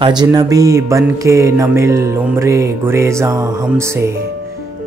अजनबी बन के न मिल उम्रे गुरेजा हमसे,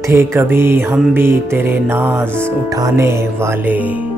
थे कभी हम भी तेरे नाज उठाने वाले।